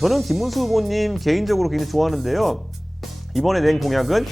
저는 김문수 후보님 개인적으로 굉장히 좋아하는데요. 이번에 낸 공약은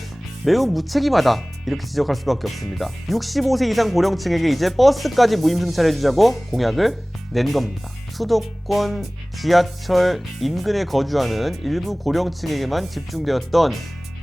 매우 무책임하다 이렇게 지적할 수밖에 없습니다. 65세 이상 고령층에게 이제 버스까지 무임승차를 해주자고 공약을 낸 겁니다. 수도권 지하철 인근에 거주하는 일부 고령층에게만 집중되었던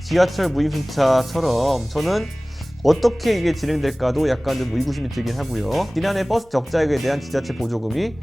지하철 무임승차처럼 저는 어떻게 이게 진행될까도 약간 좀 의구심이 들긴 하고요. 지난해 버스 적자액에 대한 지자체 보조금이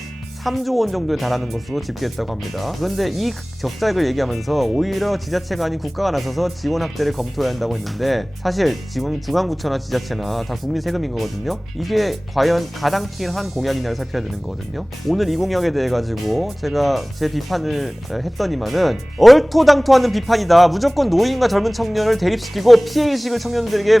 3조 원 정도에 달하는 것으로 집계했다고 합니다. 그런데 이 적자액을 얘기하면서 오히려 지자체가 아닌 국가가 나서서 지원 확대를 검토해야 한다고 했는데 사실 지금 중앙부처나 지자체나 다 국민 세금인 거거든요. 이게 과연 가당키한 공약이냐를 살펴야 되는 거거든요. 오늘 이 공약에 대해 가지고 제가 제 비판을 했더니만은 얼토당토하는 비판이다. 무조건 노인과 젊은 청년을 대립시키고 피해의식을 청년들에게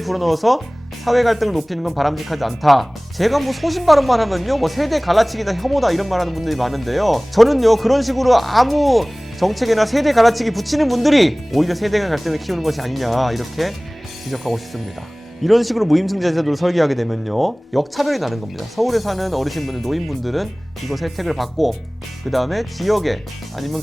불어넣어서 사회 갈등을 높이는 건 바람직하지 않다. 제가 뭐 소신 발언만 하면요, 뭐 세대 갈라치기다 혐오다 이런 말하는 분들이 많은데요. 저는요 그런 식으로 아무 정책이나 세대 갈라치기 붙이는 분들이 오히려 세대 간 갈등을 키우는 것이 아니냐 이렇게 지적하고 싶습니다. 이런 식으로 무임승자 제도를 설계하게 되면요 역차별이 나는 겁니다. 서울에 사는 어르신분들, 노인분들은 이것 혜택을 받고 그 다음에 지역에 아니면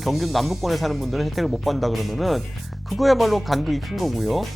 경기도 남부권에 사는 분들은 혜택을 못 받는다 그러면은 그거야말로 간극이 큰 거고요.